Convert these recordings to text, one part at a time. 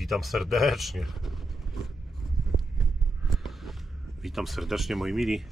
Witam serdecznie. Witam serdecznie moi mili.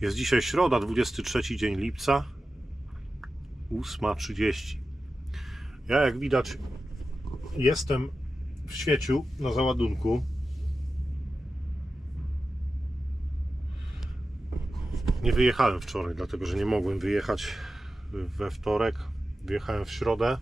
Jest dzisiaj środa, 23 dzień lipca, 8.30. Ja jak widać jestem w świeciu na załadunku. Nie wyjechałem wczoraj, dlatego że nie mogłem wyjechać we wtorek. Wyjechałem w środę.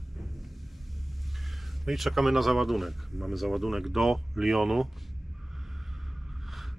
No i czekamy na załadunek. Mamy załadunek do Lyonu.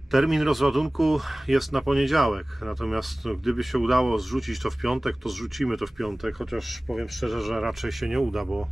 Termin rozładunku jest na poniedziałek, natomiast no, gdyby się udało zrzucić to w piątek, to zrzucimy to w piątek, chociaż powiem szczerze, że raczej się nie uda, bo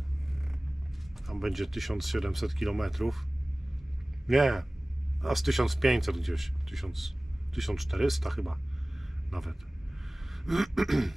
tam będzie 1700 km. Nie, a z 1500 gdzieś, 1000, 1400 chyba nawet.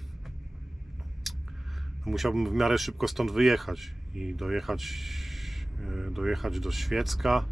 Musiałbym w miarę szybko stąd wyjechać i dojechać, e, dojechać do Świecka,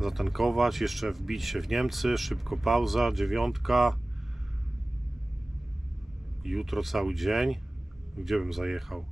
zatankować, jeszcze wbić się w Niemcy, szybko pauza, dziewiątka. Jutro cały dzień. Gdzie bym zajechał?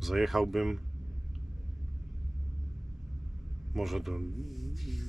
Zajechałbym może do,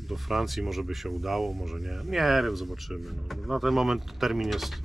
do Francji, może by się udało, może nie. Nie wiem, zobaczymy. No, na ten moment termin jest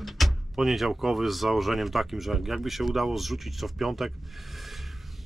poniedziałkowy z założeniem takim, że jakby się udało zrzucić to w piątek,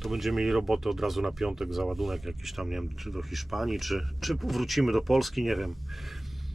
to będziemy mieli robotę od razu na piątek, załadunek jakiś tam, nie wiem, czy do Hiszpanii, czy, czy wrócimy do Polski, nie wiem.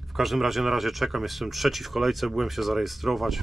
W każdym razie na razie czekam, jestem trzeci w kolejce, byłem się zarejestrować.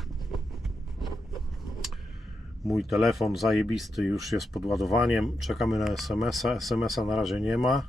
Mój telefon zajebisty już jest pod ładowaniem, czekamy na SMS-a, SMS-a na razie nie ma.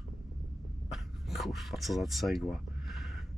Kurwa, co za cegła.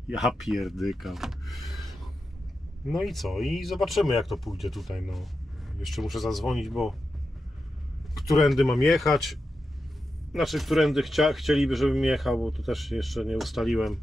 Ja pierdykam. No i co? I zobaczymy jak to pójdzie tutaj. No. Jeszcze muszę zadzwonić, bo którędy mam jechać. Znaczy, którędy chcia, chcieliby, żebym jechał, bo tu też jeszcze nie ustaliłem.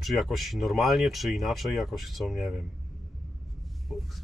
Czy jakoś normalnie, czy inaczej, jakoś chcą, nie wiem.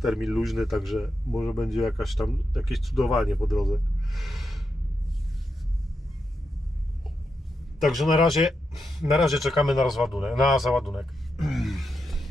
Termin luźny, także może będzie jakaś tam jakieś cudowanie po drodze. Także na razie, na razie czekamy na rozładunek, na załadunek.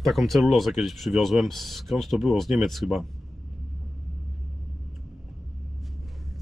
Taką celulozę kiedyś przywiozłem. Skąd to było? Z Niemiec chyba.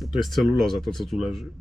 No To jest celuloza, to co tu leży.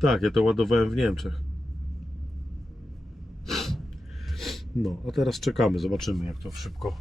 Tak, ja to ładowałem w Niemczech. No, a teraz czekamy, zobaczymy jak to szybko,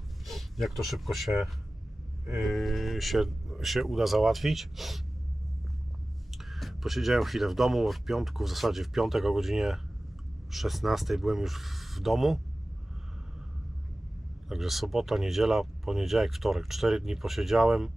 jak to szybko się, yy, się, się uda załatwić. Posiedziałem chwilę w domu od piątku, w zasadzie w piątek o godzinie 16 byłem już w domu. Także sobota, niedziela, poniedziałek, wtorek. 4 dni posiedziałem.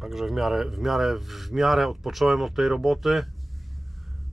Także w miarę, w miarę, w miarę odpocząłem od tej roboty.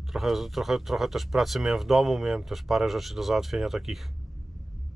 Trochę, trochę, trochę też pracy miałem w domu. Miałem też parę rzeczy do załatwienia takich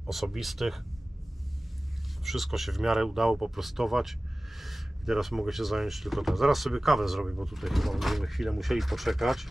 osobistych. Wszystko się w miarę udało poprostować. I teraz mogę się zająć tylko tym. Zaraz sobie kawę zrobię, bo tutaj chyba będziemy chwilę musieli poczekać.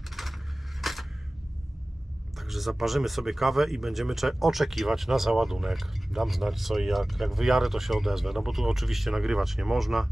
Zaparzymy sobie kawę i będziemy cze- oczekiwać na załadunek. Dam znać co i jak. Jak wyjarę, to się odezwę. No bo tu oczywiście nagrywać nie można.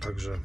Także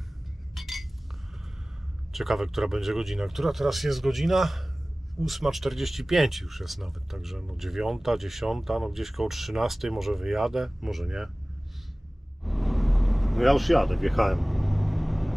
ciekawe, która będzie godzina. Która teraz jest godzina? 8.45 już jest nawet. Także no 9, 10, no gdzieś koło 13 może wyjadę, może nie. No ja już jadę, wjechałem.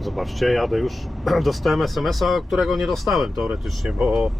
Zobaczcie, jadę już. Dostałem SMS-a, którego nie dostałem teoretycznie, bo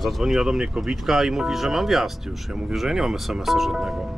zadzwoniła do mnie kobitka i mówi, że mam wjazd już. Ja mówię, że ja nie mam SMS-a żadnego.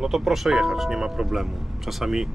No to proszę jechać, nie ma problemu. Czasami,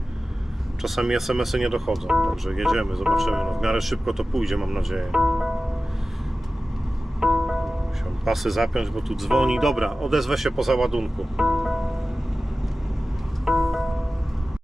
czasami SMS-y nie dochodzą, także jedziemy, zobaczymy. No, w miarę szybko to pójdzie, mam nadzieję. Musiałem pasy zapiąć, bo tu dzwoni. Dobra, odezwę się po załadunku.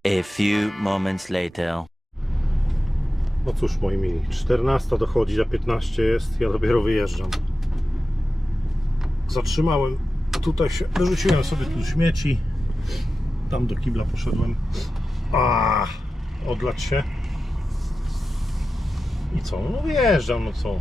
A few moments later. No cóż, moi mili, 14 dochodzi, za 15 jest, ja dopiero wyjeżdżam. Zatrzymałem, tutaj się, wyrzuciłem sobie tu śmieci, tam do kibla poszedłem. A, odlać się. I co? No wyjeżdżam, no co?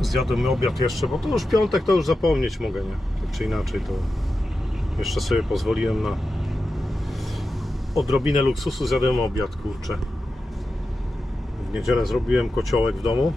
Zjadłem obiad jeszcze, bo to już piątek, to już zapomnieć mogę, nie? Tak czy inaczej, to jeszcze sobie pozwoliłem na odrobinę luksusu, zjadłem obiad, kurczę. Niedzielę zrobiłem kociołek w domu.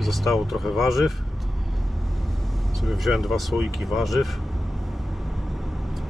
Zostało trochę warzyw. Sobie wziąłem dwa słoiki warzyw.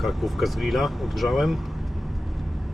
karkówkę z grilla odgrzałem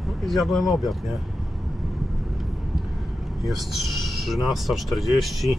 no i zjadłem obiad, nie? Jest 13.40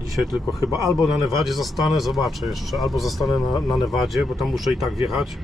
Dzisiaj tylko chyba albo na Nevadzie zostanę, zobaczę jeszcze, albo zostanę na, na Nevadzie, bo tam muszę i tak wjechać.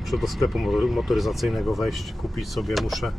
Muszę do sklepu motor- motoryzacyjnego wejść, kupić sobie, muszę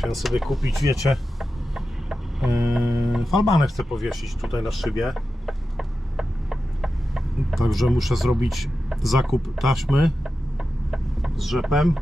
Chciałem sobie kupić, wiecie. Yy, chcę powiesić tutaj na szybie. Także muszę zrobić zakup taśmy z rzepem.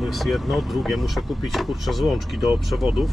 To jest jedno, drugie muszę kupić kurcze złączki do przewodów.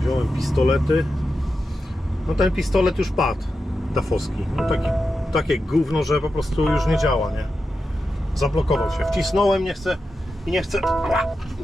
Wziąłem pistolety. No ten pistolet już padł Dafowski. No taki, Takie gówno, że po prostu już nie działa, nie? Zablokował się, wcisnąłem, nie chcę nie chcę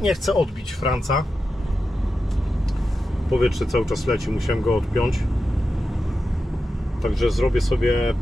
nie chcę odbić Franca. Powietrze cały czas leci, musiałem go odpiąć. Także zrobię sobie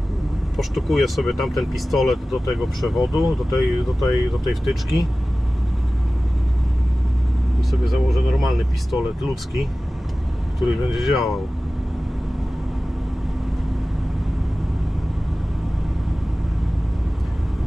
posztukuję sobie tamten pistolet do tego przewodu, do tej, do tej, do tej wtyczki. I sobie założę normalny pistolet ludzki, który będzie działał.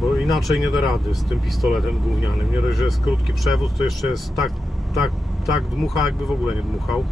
Bo inaczej nie da rady z tym pistoletem gównianym. Nie dość, że jest krótki przewód, to jeszcze jest tak, tak, tak dmucha, jakby w ogóle nie dmuchał.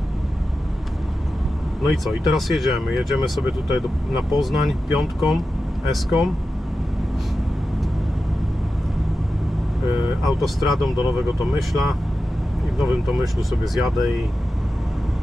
No i co? I teraz jedziemy. Jedziemy sobie tutaj do, na Poznań piątką, eską. Yy, autostradą do Nowego Tomyśla. I w Nowym Tomyślu sobie zjadę i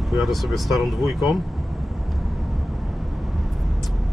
pojadę sobie starą dwójką.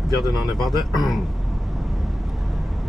Wjadę na Nevadę.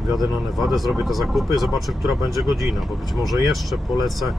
Wjadę na Nevadę, zrobię te zakupy i zobaczę, która będzie godzina, bo być może jeszcze polecę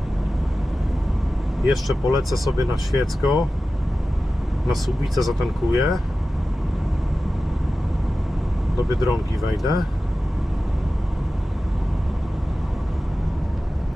jeszcze polecę sobie na Świecko na Subicę zatankuję. Do Biedronki wejdę.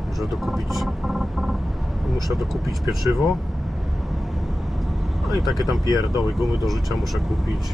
Muszę dokupić muszę dokupić pieczywo. No i takie tam pierdoły, gumy do życia muszę kupić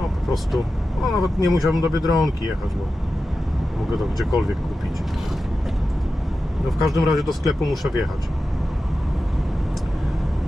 no po prostu no nawet nie musiałbym do Biedronki jechać, bo mogę to gdziekolwiek kupić no w każdym razie do sklepu muszę wjechać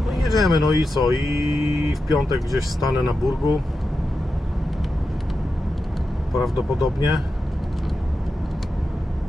no i jedziemy, no i co? I w piątek gdzieś stanę na burgu. Prawdopodobnie.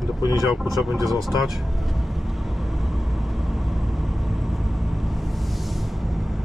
Do poniedziałku trzeba będzie zostać.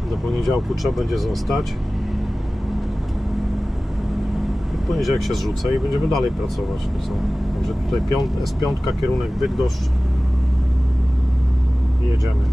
Do poniedziałku trzeba będzie zostać. Poniedziałek się zrzucę i będziemy dalej pracować. No co? Także tutaj piąt, S5, kierunek Bydgoszcz. I jedziemy.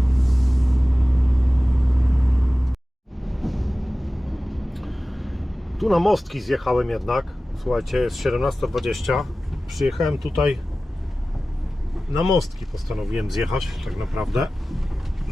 Tu na mostki zjechałem jednak. Słuchajcie, jest 17.20. Przyjechałem tutaj na mostki. Postanowiłem zjechać tak naprawdę.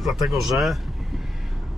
Dlatego, że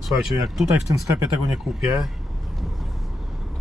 słuchajcie, jak tutaj w tym sklepie tego nie kupię,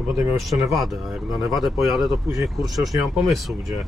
to będę miał jeszcze Nevadę. A jak na Nevadę pojadę, to później kurczę już nie mam pomysłu, gdzie.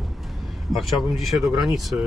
A chciałbym dzisiaj do granicy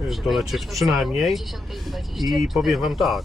yy, dolecieć przynajmniej. I powiem Wam tak.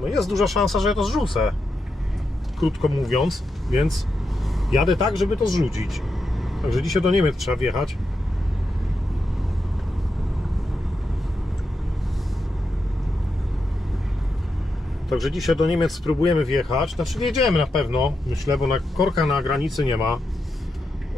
No jest duża szansa, że ja to zrzucę. Krótko mówiąc, więc jadę tak, żeby to zrzucić. Także dzisiaj do Niemiec trzeba wjechać. Także dzisiaj do Niemiec spróbujemy wjechać. Znaczy wjedziemy na pewno, myślę, bo na korka na granicy nie ma.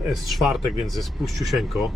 Jest czwartek, więc jest puściusieńko.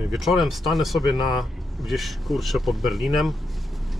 Yy, Wieczorem stanę sobie na gdzieś kurczę pod Berlinem.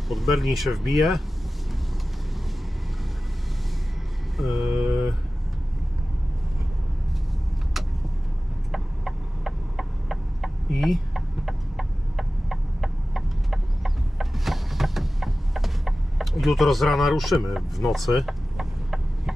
Pod Berlin się wbije. Yy, I jutro z rana ruszymy w nocy.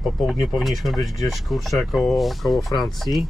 Po południu powinniśmy być gdzieś kurczę koło, koło Francji.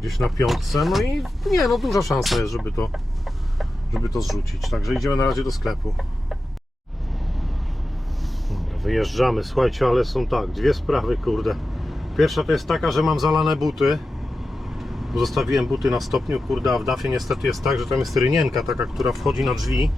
Gdzieś na piątce. No i nie, no duża szansa jest, żeby to, żeby to zrzucić. Także idziemy na razie do sklepu. Wyjeżdżamy, słuchajcie, ale są tak, dwie sprawy, kurde. Pierwsza to jest taka, że mam zalane buty. Zostawiłem buty na stopniu, kurde, a w DAFie niestety jest tak, że tam jest rynienka taka, która wchodzi na drzwi.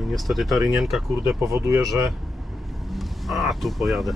No niestety ta rynienka, kurde, powoduje, że... A, tu pojadę.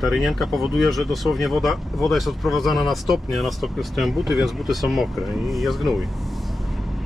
Ta rynienka powoduje, że dosłownie woda, woda jest odprowadzana na stopnie, na stopniu stoją buty, więc buty są mokre i jest gnój.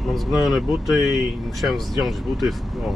Mam zgnojone buty i musiałem zdjąć buty. w- O,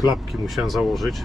klapki musiałem założyć.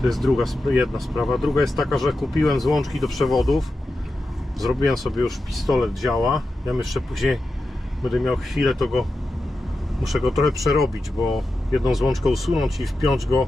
To jest druga, jedna sprawa. Druga jest taka, że kupiłem złączki do przewodów. Zrobiłem sobie już pistolet działa. Ja jeszcze później będę miał chwilę, to go muszę go trochę przerobić, bo jedną złączkę usunąć i wpiąć go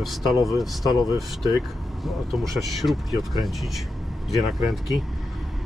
y, w stalowy, stalowy wtyk. No, to muszę śrubki odkręcić, dwie nakrętki,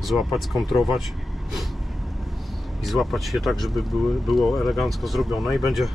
złapać, skontrować i złapać się tak, żeby były, było elegancko zrobione i będzie,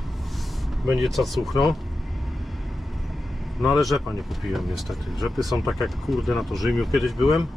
będzie cacuchno. No ale rzepa nie kupiłem niestety. Rzepy są tak jak kurde na to Rzymiu kiedyś byłem.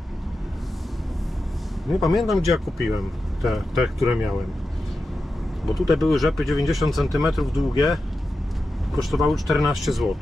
Nie pamiętam gdzie ja kupiłem te, te które miałem. Bo tutaj były rzepy 90 cm długie, kosztowały 14 zł.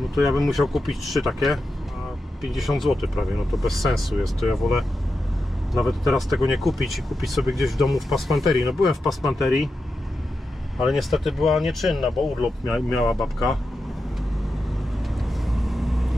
No to ja bym musiał kupić trzy takie, a 50 zł prawie, no to bez sensu jest. To ja wolę nawet teraz tego nie kupić i kupić sobie gdzieś w domu w pasmanterii. No byłem w pasmanterii, ale niestety była nieczynna, bo urlop mia miała babka.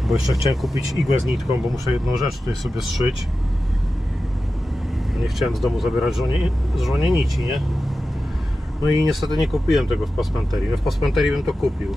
Bo jeszcze chciałem kupić igłę z nitką, bo muszę jedną rzecz tutaj sobie zszyć. Nie chciałem z domu zabierać żonie, żonie nici, nie? No i niestety nie kupiłem tego w pasmanterii. No w pasmanterii bym to kupił.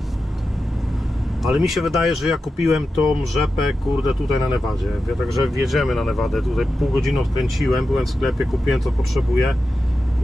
Ale mi się wydaje, że ja kupiłem tą rzepę, kurde, tutaj na Nevadzie. Także wjedziemy na Nevadę. Tutaj pół godziny odkręciłem, byłem w sklepie, kupiłem co potrzebuję.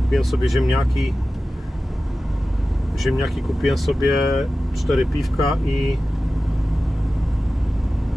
Kupiłem sobie ziemniaki. Ziemniaki kupiłem sobie cztery piwka i...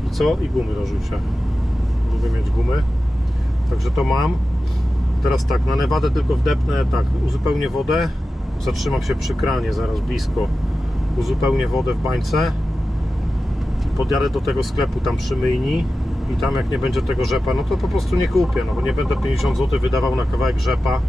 I co? I gumy do rzucia. Lubię mieć gumy. Także to mam. Teraz tak, na Nevadę tylko wdepnę, tak, uzupełnię wodę. Zatrzymam się przy kranie, zaraz blisko. Uzupełnię wodę w bańce podjadę do tego sklepu tam przy myjni i tam jak nie będzie tego rzepa, no to po prostu nie kupię, no bo nie będę 50 zł wydawał na kawałek rzepa.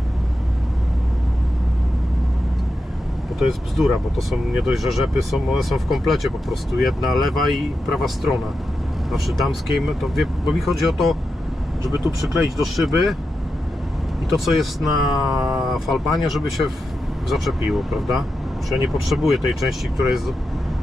Bo to jest bzdura, bo to są nie dość, że rzepy są, one są w komplecie po prostu, jedna lewa i prawa strona. Znaczy damskiej, to wie, bo mi chodzi o to, żeby tu przykleić do szyby i to co jest na falbanie, żeby się zaczepiło, prawda? Ja nie potrzebuję tej części, która jest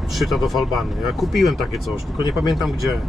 szyta do falbany. Ja kupiłem takie coś, tylko nie pamiętam gdzie.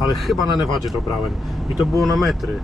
Ale chyba na Nevadzie to brałem. I to było na metry.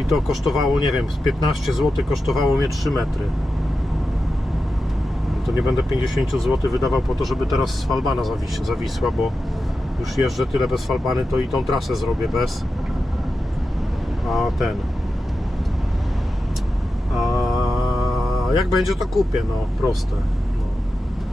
I to kosztowało, nie wiem, z 15 zł kosztowało mnie 3 metry. To nie będę 50 zł wydawał po to, żeby teraz z falbana zawis zawisła, bo już jeżdżę tyle bez falbany, to i tą trasę zrobię bez. A ten. Jak będzie, to kupię, no proste. No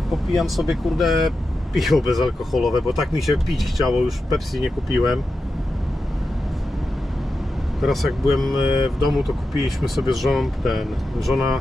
popijam sobie kurde piwo bezalkoholowe, bo tak mi się pić chciało, już Pepsi nie kupiłem. Teraz jak byłem e, w domu, to kupiliśmy sobie z żoną ten. Żona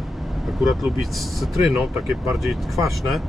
akurat lubi z cytryną, takie bardziej kwaśne.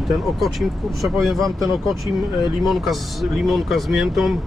I ten okocim, kurczę powiem wam, ten okocim e, limonka z, limonka z miętą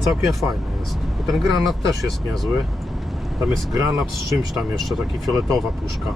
całkiem fajny jest. Ten granat też jest niezły. Tam jest granat z czymś tam jeszcze, taki fioletowa puszka.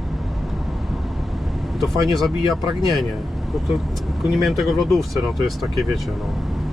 I to fajnie zabija pragnienie. Tylko, to, nie miałem tego w lodówce, no to jest takie, wiecie, no,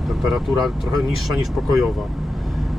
temperatura trochę niższa niż pokojowa.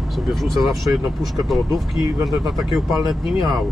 Sobie wrzucę zawsze jedną puszkę do lodówki i będę na takie upalne dni miał.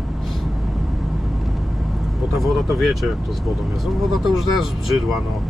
Bo ta woda to wiecie, jak to z wodą jest. No, woda to już też brzydła, no.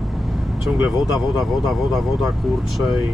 Ciągle woda, woda, woda, woda, woda, kurczę i...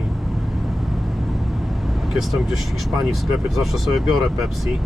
Jak jestem gdzieś w Hiszpanii w sklepie, to zawsze sobie biorę Pepsi.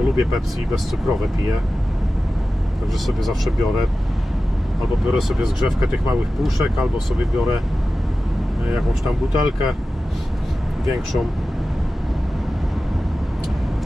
Bo lubię Pepsi, bezcukrowe piję. Także sobie zawsze biorę. Albo biorę sobie zgrzewkę tych małych puszek, albo sobie biorę e, jakąś tam butelkę większą.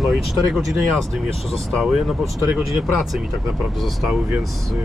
No i 4 godziny jazdy mi jeszcze zostały, no bo 4 godziny pracy mi tak naprawdę zostały, więc yy,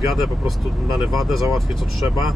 wjadę po prostu na Nevadę, załatwię co trzeba.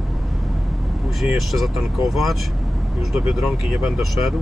Później jeszcze zatankować. Już do Biedronki nie będę szedł.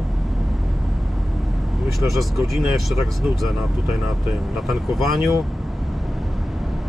Myślę, że z godzinę jeszcze tak znudzę na, tutaj na tym, na tankowaniu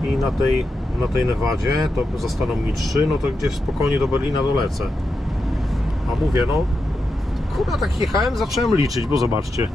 i na tej, na tej Nevadzie, to zostaną mi trzy, no to gdzieś spokojnie do Berlina dolecę. A mówię, no kurwa tak jechałem, zacząłem liczyć, bo zobaczcie.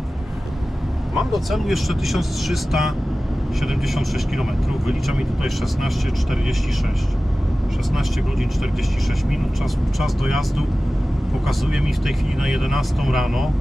Mam do celu jeszcze 1376 km, wylicza mi tutaj 16,46 16 godzin 46 minut, czas, czas dojazdu pokazuje mi w tej chwili na 11 rano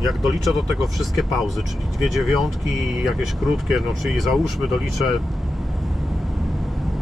jak doliczę do tego wszystkie pauzy, czyli dwie dziewiątki i jakieś krótkie, no czyli załóżmy doliczę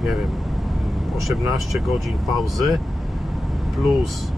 nie wiem 18 godzin pauzy plus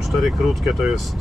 4 krótkie to jest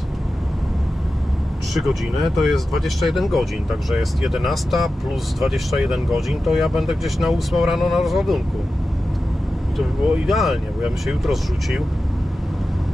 3 godziny, to jest 21 godzin, także jest 11 plus 21 godzin, to ja będę gdzieś na 8 rano na rozładunku. I to by było idealnie, bo ja bym się jutro zrzucił,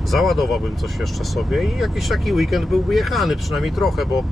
załadowałbym coś jeszcze sobie i jakiś taki weekend byłby jechany, przynajmniej trochę, bo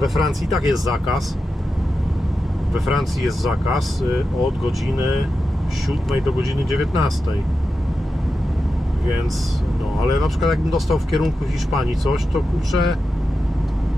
we Francji tak jest zakaz. We Francji jest zakaz y, od godziny 7 do godziny 19. Więc, no, ale na przykład jakbym dostał w kierunku Hiszpanii coś, to kurczę,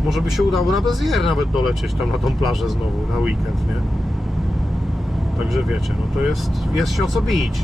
może by się udało na Bezier nawet dolecieć tam na tą plażę znowu, na weekend, nie? Także wiecie, no to jest, jest się o co bić.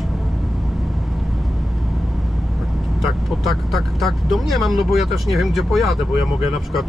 Tak, po- tak, tak, tak domniemam, no bo ja też nie wiem gdzie pojadę, bo ja mogę na przykład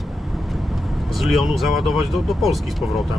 z Lyonu załadować do, do Polski z powrotem.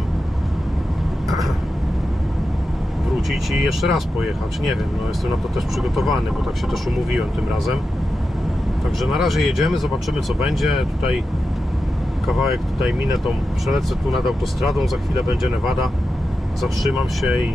Wrócić i jeszcze raz pojechać, nie wiem, no jestem na to też przygotowany, bo tak się też umówiłem tym razem. Także na razie jedziemy, zobaczymy co będzie. Tutaj kawałek tutaj minę tą, przelecę tu nad autostradą, za chwilę będzie Nevada. Zatrzymam się i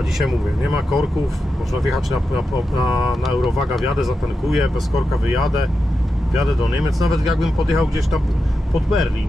a dzisiaj mówię, nie ma korków, można wjechać na, na, na, na Eurowaga, wjadę, zatankuję, bez korka wyjadę, wjadę do Niemiec, nawet jakbym podjechał gdzieś tam pod Berlin,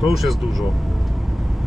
to już jest dużo.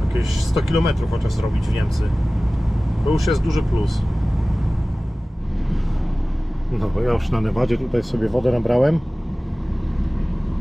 Jakieś 100 km chociaż zrobić w Niemcy. To już jest duży plus. No bo ja już na Nevadzie tutaj sobie wodę nabrałem.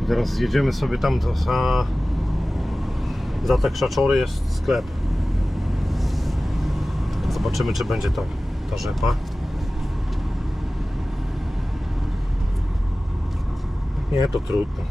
I teraz zjedziemy sobie tam za, za, za te krzaczory jest sklep. Zobaczymy czy będzie ta, ta rzepa. Nie, to trudno.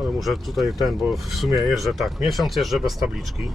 Ale muszę tutaj ten, bo w sumie jeżdżę tak, miesiąc jeżdżę bez tabliczki.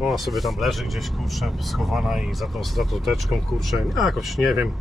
Ona sobie tam leży gdzieś, kurczę, schowana i za tą, za tą teczką, kurczę, jakoś nie wiem.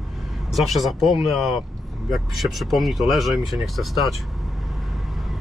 Zawsze zapomnę, a jak się przypomni, to leżę i mi się nie chce stać.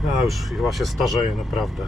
Ja już chyba się starzeję, naprawdę.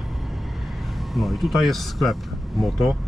No i tutaj jest sklep Moto.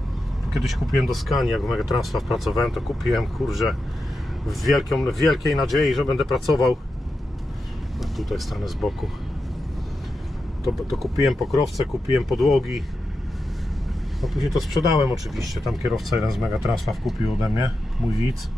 Kiedyś kupiłem do Skani, jak w Mega Transfer pracowałem, to kupiłem, kurczę, w, wielką, wielkiej nadziei, że będę pracował. A tutaj stanę z boku. To, to kupiłem pokrowce, kupiłem podłogi. No później to sprzedałem oczywiście. Tam kierowca jeden z Mega Transfer kupił ode mnie, mój widz.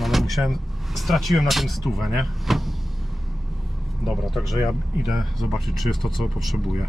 No ale musiałem, straciłem na tym stówę, nie? Dobra, także ja idę zobaczyć, czy jest to, co potrzebuję.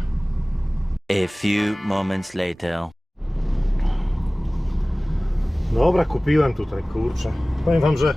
A few moments later. Dobra, kupiłem tutaj, kurczę. Powiem wam, że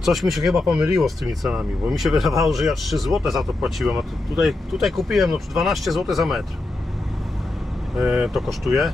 coś mi się chyba pomyliło z tymi cenami, bo mi się wydawało, że ja 3 zł za to płaciłem, a tu- tutaj, tutaj kupiłem no, 12 zł za metr. E, to kosztuje.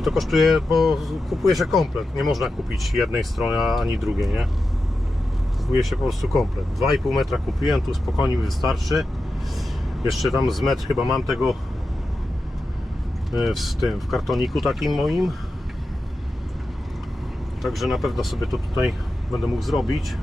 I to kosztuje, bo kupuje się komplet. Nie można kupić jednej strony ani drugiej, nie? Kupuje się po prostu komplet. 2,5 metra kupiłem, tu spokojnie wystarczy. Jeszcze tam z metr chyba mam tego e, w, tym, w kartoniku takim moim. Także na pewno sobie to tutaj będę mógł zrobić.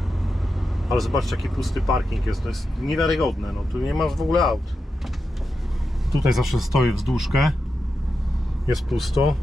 Ale zobaczcie jaki pusty parking jest. To jest niewiarygodne. No, tu nie ma w ogóle aut. Tutaj zawsze stoję wzdłużkę. Jest pusto.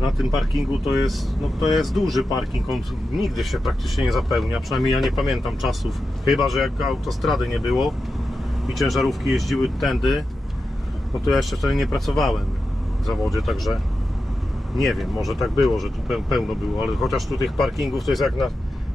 Na tym parkingu to jest, no, to jest duży parking. On nigdy się praktycznie nie zapełnia. Przynajmniej ja nie pamiętam czasów. Chyba, że jak autostrady nie było ciężarówki jeździły tędy, no to ja jeszcze wtedy nie pracowałem w zawodzie, także nie wiem, może tak było, że tu peł- pełno było, ale chociaż tu tych parkingów to jest jak na,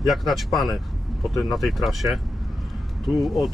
jak naćpane po tym, na tej trasie. Tu od,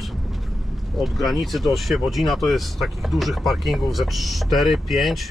od granicy do Świebodzina to jest takich dużych parkingów ze 4-5.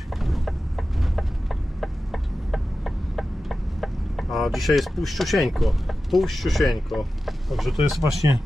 A dzisiaj jest puściusieńko. Puściusieńko. Także to jest właśnie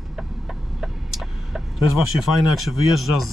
to jest właśnie fajne jak się wyjeżdża z,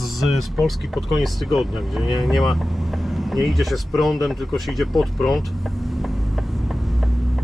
z, Polski pod koniec tygodnia, gdzie nie, nie ma nie idzie się z prądem, tylko się idzie pod prąd.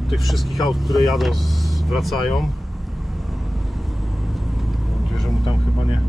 Tych wszystkich aut, które jadą, wracają. Mam nadzieję, że mu tam chyba nie.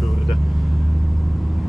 Kurde.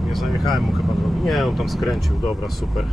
Nie zajechałem mu chyba drogi. Nie, on tam skręcił. Dobra, super.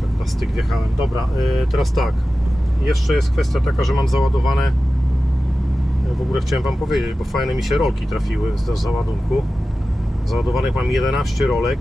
Tak na styk wjechałem. Dobra, yy, teraz tak. Jeszcze jest kwestia taka, że mam załadowane. W ogóle chciałem Wam powiedzieć, bo fajne mi się rolki trafiły z załadunku. Załadowanych mam 11 rolek,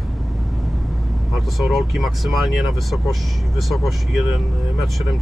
ale to są rolki maksymalnie na wysokość, wysokość 1,70 m.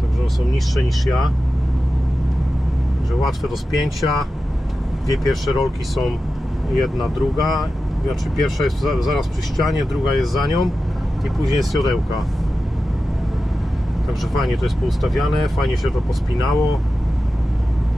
Także one są niższe niż ja. Także łatwe do spięcia. Dwie pierwsze rolki są jedna, druga. znaczy pierwsza jest za- zaraz przy ścianie, druga jest za nią i później jest siodełka. Także fajnie to jest poustawiane, fajnie się to pospinało.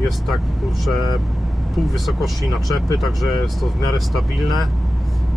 Jest tak, kurczę, pół wysokości naczepy, także jest to w miarę stabilne,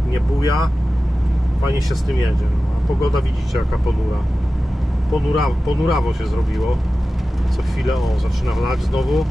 nie buja. Fajnie się z tym jedzie. No, a pogoda widzicie jaka ponura. Ponura, ponurawo się zrobiło. Co chwilę, o, zaczyna lać znowu.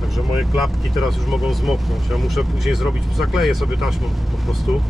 Także moje klapki teraz już mogą zmoknąć. Ja muszę później zrobić, zakleję sobie taśmą po prostu.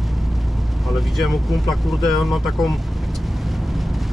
Ale widziałem u kumpla, kurde, on ma taką,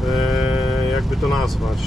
e, jakby to nazwać,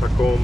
taką e,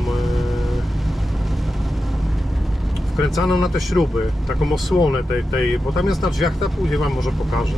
wkręcaną na te śruby, taką osłonę tej, tej, bo tam jest na drzwiach, ta później Wam może pokażę.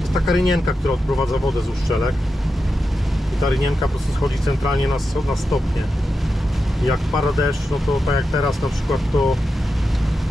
Jest taka rynienka, która odprowadza wodę z uszczelek i ta rynienka po prostu schodzi centralnie na, na stopnie. Jak pada deszcz, no to tak jak teraz na przykład, to,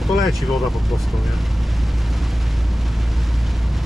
to leci woda po prostu, nie?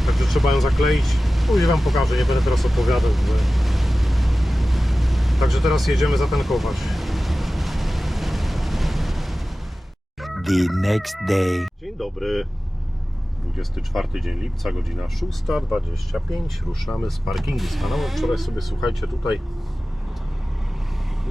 Także trzeba ją zakleić. Później Wam pokażę, nie będę teraz opowiadał. Że... Także teraz jedziemy zatankować. The next day. Dzień dobry. 24 dzień lipca, godzina 6.25. Ruszamy z parkingu. Stanąłem wczoraj sobie, słuchajcie, tutaj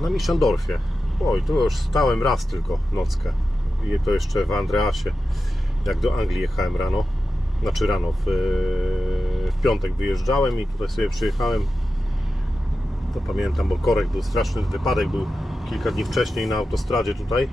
na Mischendorfie. Oj, tu już stałem raz tylko nockę. I to jeszcze w Andreasie, jak do Anglii jechałem rano. Znaczy rano, w, w piątek wyjeżdżałem i tutaj sobie przyjechałem. To pamiętam, bo korek był straszny, wypadek był kilka dni wcześniej na autostradzie tutaj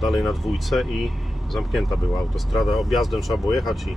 dalej na dwójce i zamknięta była autostrada. Objazdem trzeba było jechać i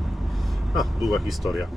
a, długa historia.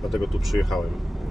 Dlatego tu przyjechałem,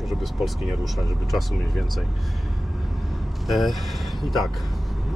żeby z Polski nie ruszać, żeby czasu mieć więcej. E, I tak,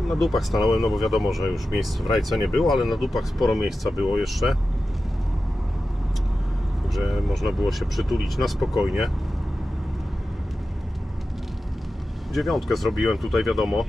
na dupach stanąłem, no bo wiadomo, że już miejsc w rajce nie było, ale na dupach sporo miejsca było jeszcze. Także można było się przytulić na spokojnie. Dziewiątkę zrobiłem tutaj, wiadomo.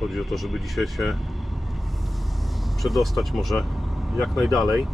Chodzi o to, żeby dzisiaj się przedostać może jak najdalej.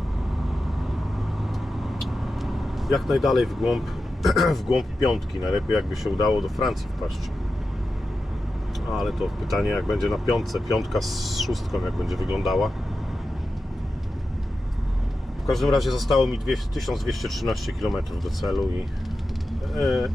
Jak najdalej w głąb, w głąb piątki. Najlepiej jakby się udało do Francji wpaść. Ale to pytanie jak będzie na piątce. Piątka z szóstką jak będzie wyglądała. W każdym razie zostało mi 200 1213 km do celu i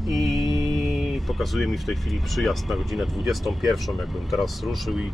i pokazuje mi w tej chwili przyjazd na godzinę 21, jakbym teraz ruszył i,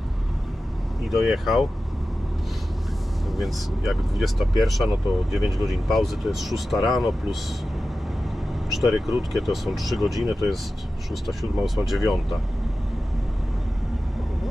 i dojechał. Więc jak 21, no to 9 godzin pauzy to jest 6 rano plus 4 krótkie to są 3 godziny, to jest 6, 7, 8, 9.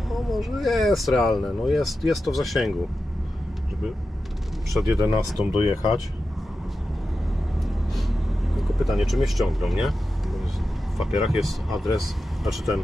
No może jest realne, no jest, jest to w zasięgu, żeby przed 11 dojechać. Pytanie, czy mnie ściągną, nie? W papierach jest adres, znaczy ten,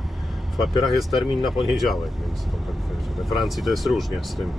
w papierach jest termin na poniedziałek, więc to tak we Francji to jest różnie z tym.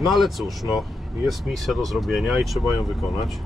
No ale cóż, no, jest misja do zrobienia i trzeba ją wykonać.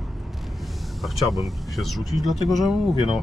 A chciałbym się zrzucić, dlatego że mówię, no,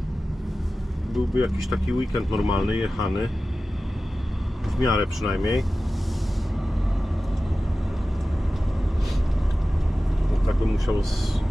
byłby jakiś taki weekend normalny, jechany, w miarę przynajmniej. No, tak bym musiał,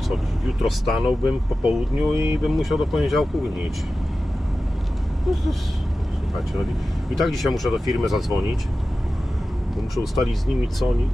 co, jutro stanąłbym po południu i bym musiał do poniedziałku gnić. No, Słuchajcie, no i, tak dzisiaj muszę do firmy zadzwonić, bo muszę ustalić z nimi, co, oni,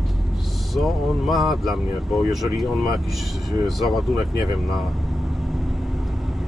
co on ma dla mnie, bo jeżeli on ma jakiś e, załadunek, nie wiem, na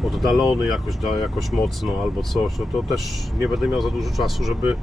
oddalony jakoś, jakoś mocno albo coś, no to też nie będę miał za dużo czasu, żeby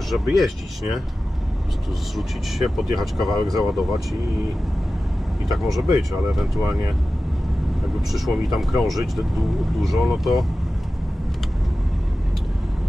żeby jeździć, nie? Prostu zrzucić się, podjechać kawałek, załadować i, i tak może być, ale ewentualnie jakby przyszło mi tam krążyć du, dużo, no to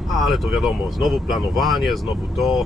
ale to wiadomo, znowu planowanie, znowu to.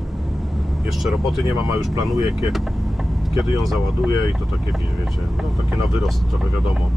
Jeszcze roboty nie mam, a już planuję kie, kiedy ją załaduję i to takie, wiecie, no takie na wyrost trochę wiadomo.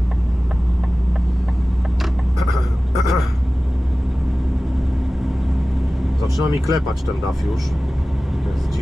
Zaczyna mi klepać ten DAF już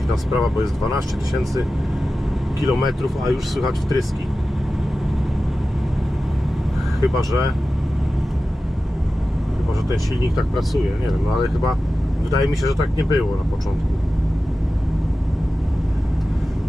dziwna sprawa, bo jest 12 tysięcy kilometrów, a już słychać wtryski. Chyba, że chyba, że ten silnik tak pracuje, nie wiem, no ale chyba wydaje mi się, że tak nie było na początku.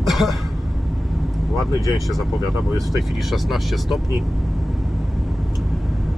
Ładny dzień się zapowiada, bo jest w tej chwili 16 stopni.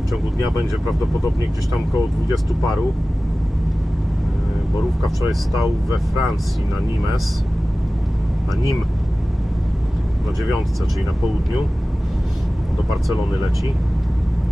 W ciągu dnia będzie prawdopodobnie gdzieś tam około 20 paru. Borówka wczoraj stał we Francji na Nimes, na Nim, na dziewiątce, czyli na południu. Do Barcelony leci.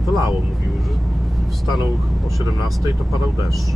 To lało, mówił, że stanął o 17 to padał deszcz.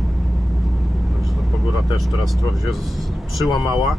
Także ta pogoda też teraz trochę się przyłamała.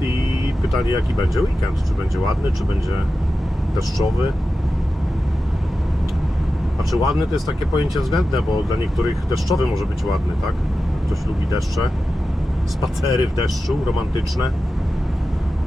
I pytali jaki będzie weekend, czy będzie ładny, czy będzie deszczowy. Znaczy ładny to jest takie pojęcie względne, bo dla niektórych deszczowy może być ładny, tak? Ktoś lubi deszcze, spacery w deszczu, romantyczne.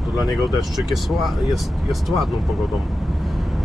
To dla niego deszczyk jest, jest, jest ładną pogodą.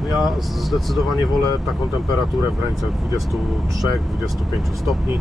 Ja zdecydowanie wolę taką temperaturę w granicach 23-25 stopni.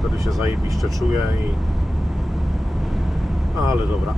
Wtedy się zajebiście czuję i... Ale dobra.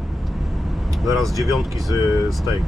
Zaraz dziewiątki z, z tej.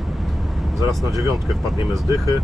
Zaraz na dziewiątkę wpadniemy z dychy.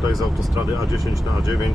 Tutaj z autostrady A10 na A9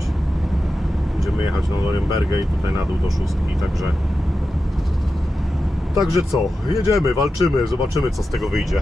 będziemy jechać na Norymbergę i tutaj na dół do szóstki, także Także co? Jedziemy, walczymy, zobaczymy co z tego wyjdzie.